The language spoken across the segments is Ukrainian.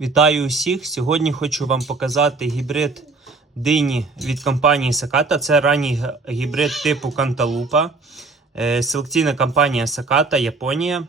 Вітаю усіх! Сьогодні хочу вам показати гібрид дині від компанії Саката. Це ранній гібрид типу Канталупа. Е, Селекційна компанія Саката, Японія.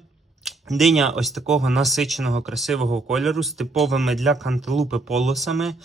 Диня ось такого насиченого красивого кольору з типовими для канталупи полосами.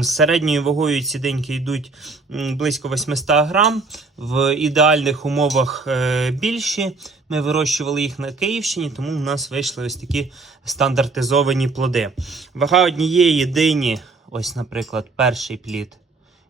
З середньою вагою ці деньки йдуть близько 800 грам. В ідеальних умовах е, більші. Ми вирощували їх на Київщині, тому в нас вийшли ось такі стандартизовані плоди. Вага однієї дині, ось, наприклад, перший плід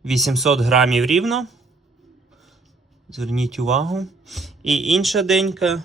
800 грамів рівно. Зверніть увагу. І інша денька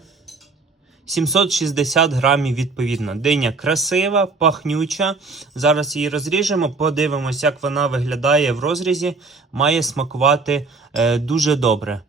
760 грамів відповідно. Диня красива, пахнюча. Зараз її розріжемо, подивимось, як вона виглядає в розрізі. Має смакувати е, дуже добре.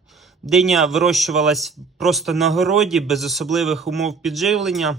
Диня вирощувалась просто на городі, без особливих умов підживлення.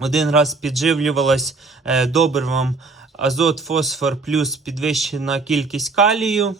Один раз підживлювалась е, добривом азот, фосфор плюс підвищена кількість калію.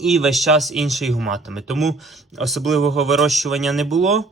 І весь час інший гуматами. Тому особливого вирощування не було.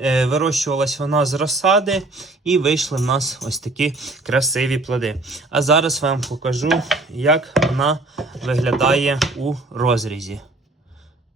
Е, вирощувалась вона з розсади, і вийшли в нас ось такі красиві плоди. А зараз вам покажу, як вона виглядає у розрізі.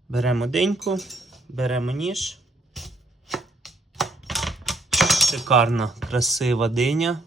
Беремо деньку, беремо ніж. Шикарна, красива диня.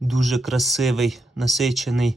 Дуже красивий насичений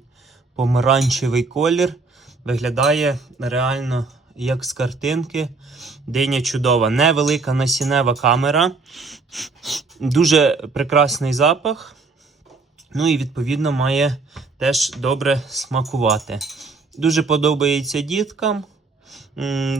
помаранчевий колір. Виглядає реально як з картинки. Диня чудова. Невелика насінева камера. Дуже прекрасний запах. Ну і відповідно має теж добре смакувати. Дуже подобається діткам.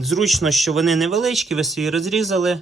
Зручно, що вони невеличкі, ви свої розрізали,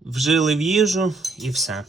вжили в їжу і все.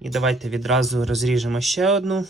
І давайте відразу розріжемо ще одну.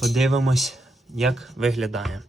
Подивимось, як виглядає.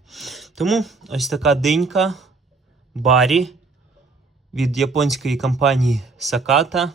Тому ось така динька Барі від японської компанії Sakata.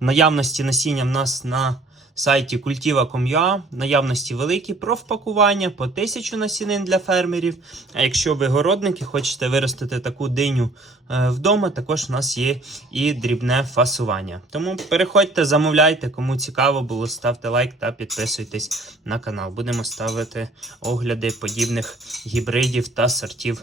Наявності насіння в нас на сайті Cultiva.com.ua. Наявності великі про впакування по 1000 насінин для фермерів. А якщо ви городники, хочете виростити таку диню е, вдома, також у нас є і дрібне фасування. Тому переходьте, замовляйте, кому цікаво було, ставте лайк та підписуйтесь на канал. Будемо ставити огляди подібних гібридів та сортів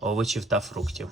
овочів та фруктів.